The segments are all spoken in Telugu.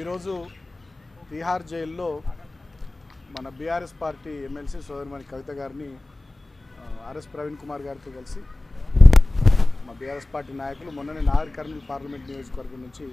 ఈరోజు తిహార్ జైల్లో మన బీఆర్ఎస్ పార్టీ ఎమ్మెల్సీ సోదరిమణి కవిత గారిని ఆర్ఎస్ ప్రవీణ్ కుమార్ గారితో కలిసి మా బీఆర్ఎస్ పార్టీ నాయకులు మొన్ననే నాగర్ కర్నూలు పార్లమెంట్ నియోజకవర్గం నుంచి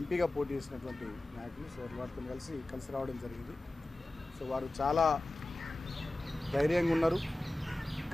ఎంపీగా పోటీ చేసినటువంటి నాయకులు సో వారితో కలిసి కలిసి రావడం జరిగింది. సో వారు చాలా ధైర్యంగా ఉన్నారు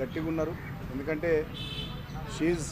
గట్టిగా ఉన్నారు. ఎందుకంటే she's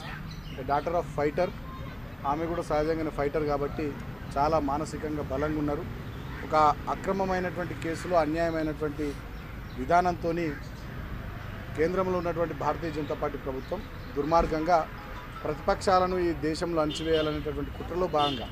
a daughter of fighter ఆమె కూడా సహజంగానే ఫైటర్ కాబట్టి చాలా మానసికంగా బలంగా ఉన్నారు ఒక అక్రమమైనటువంటి కేసులో అన్యాయమైనటువంటి విధానంతో కేంద్రంలో ఉన్నటువంటి భారతీయ జనతా పార్టీ ప్రభుత్వం దుర్మార్గంగా ప్రతిపక్షాలను ఈ దేశంలో అణచివేయాలనేటటువంటి కుట్రలో భాగంగా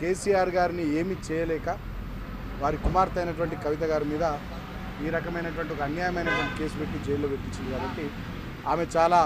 కేసీఆర్ గారిని ఏమీ చేయలేక వారి కుమార్తె అయినటువంటి కవిత గారి మీద ఈ రకమైనటువంటి ఒక అన్యాయమైనటువంటి కేసు పెట్టి జైల్లో పెట్టించింది కాబట్టి ఆమె చాలా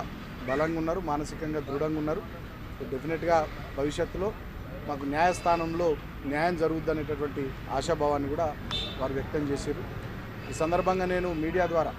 బలంగా ఉన్నారు మానసికంగా దృఢంగా ఉన్నారు డెఫినెట్గా భవిష్యత్తులో మాకు న్యాయస్థానంలో న్యాయం జరుగుద్ది అనేటటువంటి ఆశాభావాన్ని కూడా వారు వ్యక్తం చేశారు. ఈ సందర్భంగా నేను మీడియా ద్వారా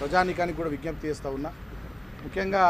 ప్రజానీకానికి కూడా విజ్ఞప్తి చేస్తూ ఉన్నా. ముఖ్యంగా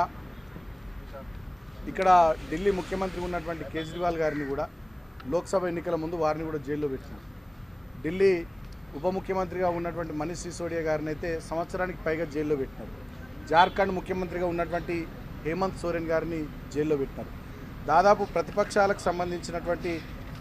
ఇక్కడ ఢిల్లీ ముఖ్యమంత్రి ఉన్నటువంటి కేజ్రీవాల్ గారిని కూడా లోక్సభ ఎన్నికల ముందు వారిని కూడా జైల్లో పెట్టినారు ఢిల్లీ ఉప ముఖ్యమంత్రిగా ఉన్నటువంటి మనీష్ సిసోడియా గారిని అయితే సంవత్సరానికి పైగా జైల్లో పెట్టినారు. జార్ఖండ్ ముఖ్యమంత్రిగా ఉన్నటువంటి హేమంత్ సోరెన్ గారిని జైల్లో పెట్టినారు. దాదాపు ప్రతిపక్షాలకు సంబంధించినటువంటి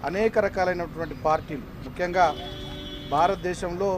అనేక రకాలైనటువంటి పార్టీలు. ముఖ్యంగా భారతదేశంలో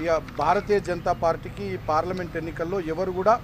ఇక భారతీయ జనతా పార్టీకి ఈ పార్లమెంట్ ఎన్నికల్లో ఎవరు కూడా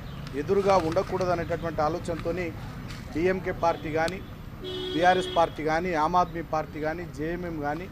ఎదురుగా ఉండకూడదు అనేటటువంటి ఆలోచనతో డిఎంకే పార్టీ కానీ బీఆర్ఎస్ పార్టీ కానీ ఆమ్ ఆద్మీ పార్టీ కానీ జేఎంఎం కానీ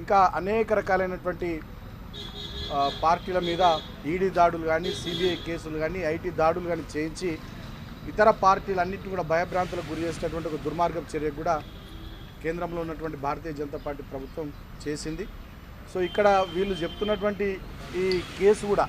ఇంకా అనేక రకాలైనటువంటి పార్టీల మీద ఈడీ దాడులు కానీ సిబిఐ కేసులు కానీ ఐటీ దాడులు కానీ చేయించి ఇతర పార్టీలన్నింటినీ కూడా భయభ్రాంతులకు గురి చేసేటటువంటి ఒక దుర్మార్గం చర్య కూడా కేంద్రంలో ఉన్నటువంటి భారతీయ జనతా పార్టీ ప్రభుత్వం చేసింది. సో ఇక్కడ వీళ్ళు చెప్తున్నటువంటి ఈ కేసు కూడా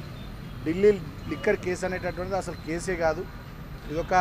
ఢిల్లీ లిక్కర్ కేసు అనేటటువంటిది అసలు కేసే కాదు. ఇది ఒక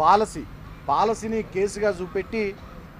పాలసీ. పాలసీని కేసుగా చూపెట్టి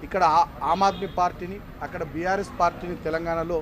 ఇక్కడ ఆ- ఆమ్ ఆద్మీ పార్టీని అక్కడ బీఆర్ఎస్ పార్టీని తెలంగాణలో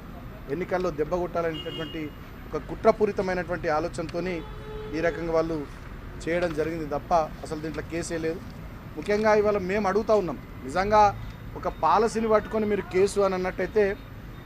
ఎన్నికల్లో దెబ్బ కొట్టాలనేటటువంటి ఒక కుట్రపూరితమైనటువంటి ఆలోచనతోని ఈ రకంగా వాళ్ళు చేయడం జరిగింది తప్ప అసలు దీంట్లో కేసే లేదు. ముఖ్యంగా ఇవాళ మేము అడుగుతా ఉన్నాం నిజంగా ఒక పాలసీని పట్టుకొని మీరు కేసు అని అన్నట్టయితే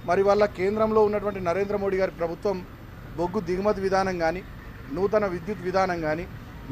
మరి వాళ్ళ కేంద్రంలో ఉన్నటువంటి నరేంద్ర మోడీ గారి ప్రభుత్వం బొగ్గు దిగుమతి విధానం కానీ నూతన విద్యుత్ విధానం కానీ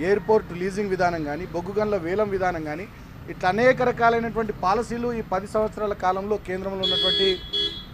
ఎయిర్పోర్ట్ లీజింగ్ విధానం కానీ బొగ్గు గన్ల వేలం విధానం కానీ ఇట్లా అనేక రకాలైనటువంటి పాలసీలు ఈ పది సంవత్సరాల కాలంలో కేంద్రంలో ఉన్నటువంటి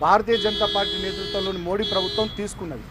భారతీయ జనతా పార్టీ నేతృత్వంలోని మోడీ ప్రభుత్వం తీసుకున్నది.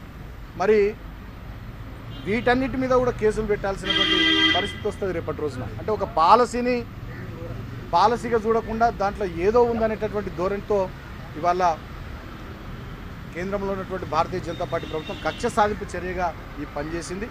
మరి వీటన్నిటి మీద కూడా కేసులు పెట్టాల్సినటువంటి పరిస్థితి వస్తుంది రేపటి రోజున. అంటే ఒక పాలసీని పాలసీగా చూడకుండా దాంట్లో ఏదో ఉందనేటటువంటి ధోరణితో ఇవాళ కేంద్రంలో ఉన్నటువంటి భారతీయ జనతా పార్టీ ప్రభుత్వం కక్ష సాధింపు చర్యగా ఈ పనిచేసింది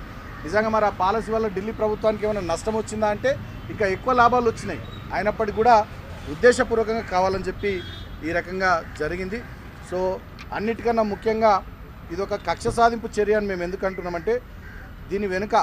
నిజంగా మరి ఆ పాలసీ వల్ల ఢిల్లీ ప్రభుత్వానికి ఏమైనా నష్టం వచ్చిందా అంటే ఇంకా ఎక్కువ లాభాలు వచ్చినాయి. అయినప్పటికీ కూడా ఉద్దేశపూర్వకంగా కావాలని చెప్పి ఈ రకంగా జరిగింది. సో అన్నిటికన్నా ముఖ్యంగా ఇది ఒక కక్ష సాధింపు చర్య అని మేము ఎందుకు అంటున్నామంటే దీని వెనుక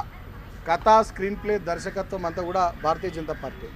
కథ స్క్రీన్ ప్లే దర్శకత్వం అంతా కూడా భారతీయ జనతా పార్టీ.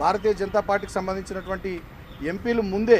భారతీయ జనతా పార్టీకి సంబంధించినటువంటి ఎంపీలు ముందే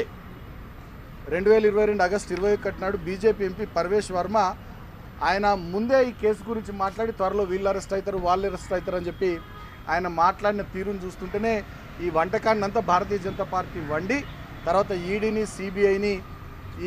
రెండు వేల ఇరవై రెండు ఆగస్టు ఇరవై ఒకటి నాడు బీజేపీ ఎంపీ పర్వేష్ వర్మ ఆయన ముందే ఈ కేసు గురించి మాట్లాడి త్వరలో వీళ్ళు అరెస్ట్ అవుతారు వాళ్ళు అరెస్ట్ అవుతారు అని చెప్పి ఆయన మాట్లాడిన తీరును చూస్తుంటేనే ఈ వంటకాన్ని అంతా భారతీయ జనతా పార్టీ వండి తర్వాత ఈడీని సిబిఐని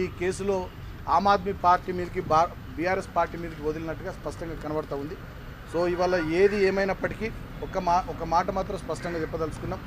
ఈ కేసులో ఆమ్ ఆద్మీ పార్టీ మీదకి బా బీఆర్ఎస్ పార్టీ మీదకి వదిలినట్టుగా స్పష్టంగా కనబడతా ఉంది. సో ఇవాళ ఏది ఏమైనప్పటికీ ఒక మా ఒక మాట మాత్రం స్పష్టంగా చెప్పదలుచుకున్నాం.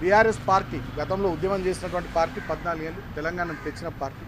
బీఆర్ఎస్ పార్టీ గతంలో ఉద్యమం చేసినటువంటి పార్టీ పద్నాలుగేళ్ళు తెలంగాణను తెచ్చిన పార్టీ.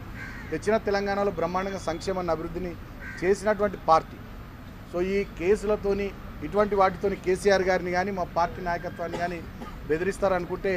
తెచ్చిన తెలంగాణలో బ్రహ్మాండంగా సంక్షేమాన్ని అభివృద్ధిని చేసినటువంటి పార్టీ. సో ఈ కేసులతోని ఇటువంటి వాటితోని కేసీఆర్ గారిని కానీ మా పార్టీ నాయకత్వాన్ని కానీ బెదిరిస్తారనుకుంటే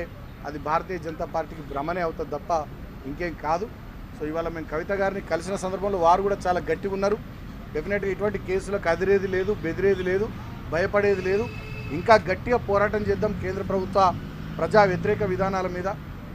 అది భారతీయ జనతా పార్టీకి భ్రమనే అవుతుంది తప్ప ఇంకేం కాదు. సో ఇవాళ మేము కవిత గారిని కలిసిన సందర్భంలో వారు కూడా చాలా గట్టిగా ఉన్నారు. డెఫినెట్గా ఇటువంటి కేసులకు అదిరేది లేదు బెదిరేది లేదు భయపడేది లేదు. ఇంకా గట్టిగా పోరాటం చేద్దాం కేంద్ర ప్రభుత్వ ప్రజా వ్యతిరేక విధానాల మీద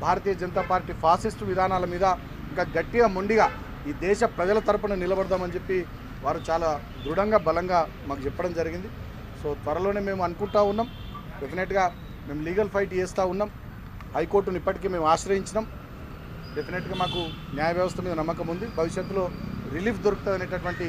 భారతీయ జనతా పార్టీ ఫాసిస్టు విధానాల మీద ఇంకా గట్టిగా మొండిగా ఈ దేశ ప్రజల తరపున నిలబడదామని చెప్పి వారు చాలా దృఢంగా బలంగా మాకు చెప్పడం జరిగింది. సో త్వరలోనే మేము అనుకుంటా ఉన్నాం. డెఫినెట్గా మేము లీగల్ ఫైట్ చేస్తూ ఉన్నాం. హైకోర్టును ఇప్పటికీ మేము ఆశ్రయించినాం. డెఫినెట్గా మాకు న్యాయ వ్యవస్థ మీద నమ్మకం ఉంది. భవిష్యత్తులో రిలీఫ్ దొరుకుతుంది అనేటటువంటి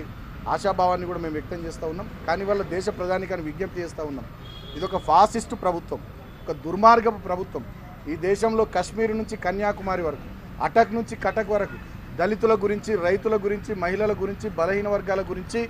ఆశాభావాన్ని కూడా మేము వ్యక్తం చేస్తూ ఉన్నాం. కానీ వాళ్ళ దేశ ప్రధానికాన్ని విజ్ఞప్తి చేస్తూ ఉన్నాం. ఇది ఒక ఫాసిస్టు ప్రభుత్వం ఒక దుర్మార్గపు ప్రభుత్వం. ఈ దేశంలో కశ్మీర్ నుంచి కన్యాకుమారి వరకు అటక్ నుంచి కటక్ వరకు దళితుల గురించి రైతుల గురించి మహిళల గురించి బలహీన వర్గాల గురించి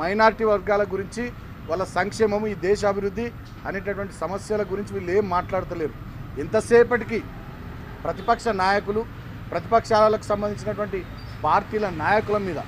మైనారిటీ వర్గాల గురించి వాళ్ళ సంక్షేమము ఈ దేశ అభివృద్ధి అనేటటువంటి సమస్యల గురించి వీళ్ళు ఏం మాట్లాడతలేరు. ఎంతసేపటికి ప్రతిపక్ష నాయకులు ప్రతిపక్షాలకు సంబంధించినటువంటి పార్టీల నాయకుల మీద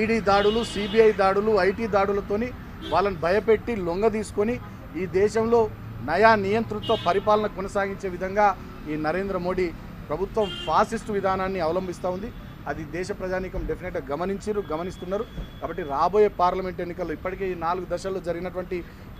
ఈడీ దాడులు సిబిఐ దాడులు ఐటీ దాడులతోని వాళ్ళని భయపెట్టి లొంగ తీసుకొని ఈ దేశంలో నయా నియంతృత్వ పరిపాలన కొనసాగించే విధంగా ఈ నరేంద్ర మోడీ ప్రభుత్వం ఫాసిస్ట్ విధానాన్ని అవలంబిస్తూ ఉంది. అది దేశ ప్రజానీకం డెఫినెట్గా గమనించారు గమనిస్తున్నారు. కాబట్టి రాబోయే పార్లమెంట్ ఎన్నికల్లో ఇప్పటికే ఈ నాలుగు దశల్లో జరిగినటువంటి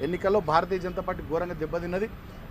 ఎన్నికల్లో భారతీయ జనతా పార్టీ ఘోరంగా దెబ్బతిన్నది.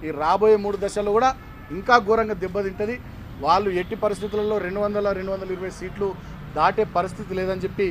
ఈ రాబోయే మూడు దశల్లో కూడా ఇంకా ఘోరంగా దెబ్బతింటుంది. వాళ్ళు ఎట్టి పరిస్థితులలో రెండు వందల రెండు వందల ఇరవై సీట్లు దాటే పరిస్థితి లేదని చెప్పి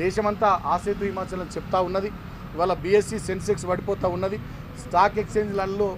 దేశమంతా ఆసేతు హిమాచలం చెప్తా ఉన్నది. ఇవాళ బీఎస్సీ సెన్సెక్స్ పడిపోతూ ఉన్నది. స్టాక్ ఎక్స్చేంజ్లలో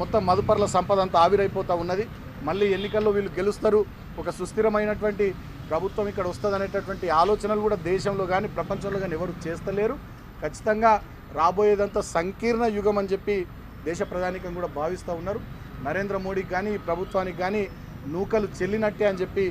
మొత్తం మదుపర్ల సంపద అంతా ఆవిరైపోతూ ఉన్నది. మళ్ళీ ఎన్నికల్లో వీళ్ళు గెలుస్తారు. ఒక సుస్థిరమైనటువంటి ప్రభుత్వం ఇక్కడ వస్తుంది అనేటటువంటి ఆలోచనలు కూడా దేశంలో కానీ ప్రపంచంలో కానీ ఎవరు చేస్తలేరు. ఖచ్చితంగా రాబోయేదంతా సంకీర్ణ యుగం అని చెప్పి దేశ ప్రధానికం కూడా భావిస్తూ ఉన్నారు. నరేంద్ర మోడీకి కానీ ప్రభుత్వానికి కానీ నూకలు చెల్లినట్టే అని చెప్పి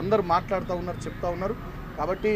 అందరు మాట్లాడుతూ ఉన్నారు చెప్తా ఉన్నారు. కాబట్టి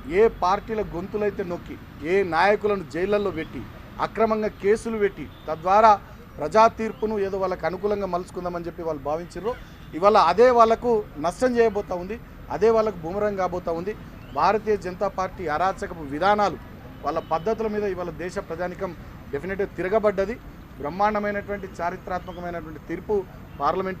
ఏ పార్టీల గొంతులైతే నొక్కి ఏ నాయకులను జైళ్ళల్లో పెట్టి అక్రమంగా కేసులు పెట్టి తద్వారా ప్రజా తీర్పును ఏదో వాళ్ళకు అనుకూలంగా మలుచుకుందామని చెప్పి వాళ్ళు భావించారు ఇవాళ అదే వాళ్ళకు నష్టం చేయబోతా ఉంది అదే వాళ్ళకు బూమరం కాబోతా ఉంది. భారతీయ జనతా పార్టీ అరాచకపు విధానాలు వాళ్ళ పద్ధతుల మీద ఇవాళ దేశ ప్రజానికం డెఫినెట్గా తిరగబడ్డది. బ్రహ్మాండమైనటువంటి చారిత్రాత్మకమైనటువంటి తీర్పు పార్లమెంట్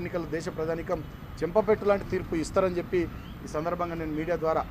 ఎన్నికల దేశ ప్రజానికం చెంపపెట్టు లాంటి తీర్పు ఇస్తారని చెప్పి ఈ సందర్భంగా నేను మీడియా ద్వారా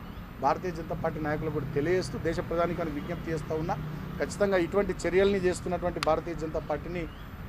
భారతీయ జనతా పార్టీ నాయకులకు కూడా తెలియజేస్తూ దేశ ప్రధానికానికి విజ్ఞప్తి చేస్తూ ఉన్నా ఖచ్చితంగా ఇటువంటి చర్యల్ని చేస్తున్నటువంటి భారతీయ జనతా పార్టీని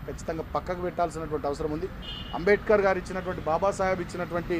ఖచ్చితంగా పక్కకు పెట్టాల్సినటువంటి అవసరం ఉంది. అంబేద్కర్ గారు ఇచ్చినటువంటి బాబాసాహెబ్ ఇచ్చినటువంటి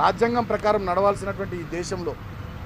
రాజ్యాంగం ప్రకారం నడవాల్సినటువంటి ఈ దేశంలో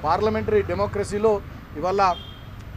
పార్లమెంటరీ డెమోక్రసీలో ఇవాళ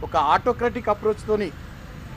ఒక ఆటోక్రటిక్ అప్రోచ్తోని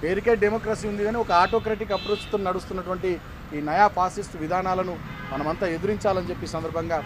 పేరుకే డెమోక్రసీ ఉంది కానీ ఒక ఆటోక్రటిక్ అప్రోచ్తో నడుస్తున్నటువంటి ఈ నయా ఫాసిస్ట్ విధానాలను మనమంతా ఎదురించాలని చెప్పి సందర్భంగా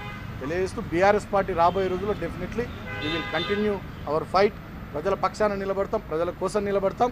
తెలియజేస్తూ బీఆర్ఎస్ పార్టీ రాబోయే రోజుల్లో definitely we will continue our fight ప్రజల పక్షాన నిలబడతాం ప్రజల కోసం నిలబడతాం.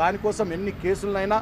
దానికోసం ఎన్ని కేసులనైనా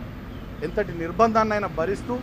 ఎంతటి నిర్బంధాన్నైనా భరిస్తూ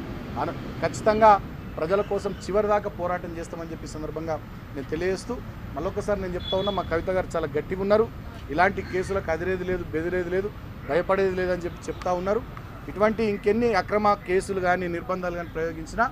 ఖచ్చితంగా ప్రజల కోసం చివరి దాకా పోరాటం చేస్తామని చెప్పి సందర్భంగా నేను తెలియజేస్తూ మళ్ళొకసారి నేను చెప్తా ఉన్నా మా కవిత గారు చాలా గట్టిగా ఉన్నారు. ఇలాంటి కేసులకు అదిరేది లేదు బెదిరేది లేదు భయపడేది లేదని చెప్పి చెప్తా ఉన్నారు. ఇటువంటి ఇంకెన్ని అక్రమ కేసులు కానీ నిర్బంధాలు కానీ ప్రయోగించినా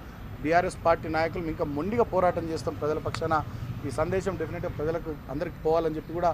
బీఆర్ఎస్ పార్టీ నాయకులు ఇంకా మొండిగా పోరాటం చేస్తాం ప్రజల పక్షాన. ఈ సందేశం డెఫినెట్గా ప్రజలకు అందరికీ పోవాలని చెప్పి కూడా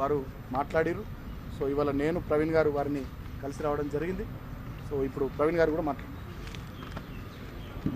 వారు మాట్లాడారు సో ఇవాళ నేను ప్రవీణ్ గారు వారిని కలిసి రావడం జరిగింది. సో ఇప్పుడు ప్రవీణ్ గారు కూడా మాట్లాడారు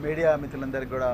మీడియా మిత్రులందరికీ కూడా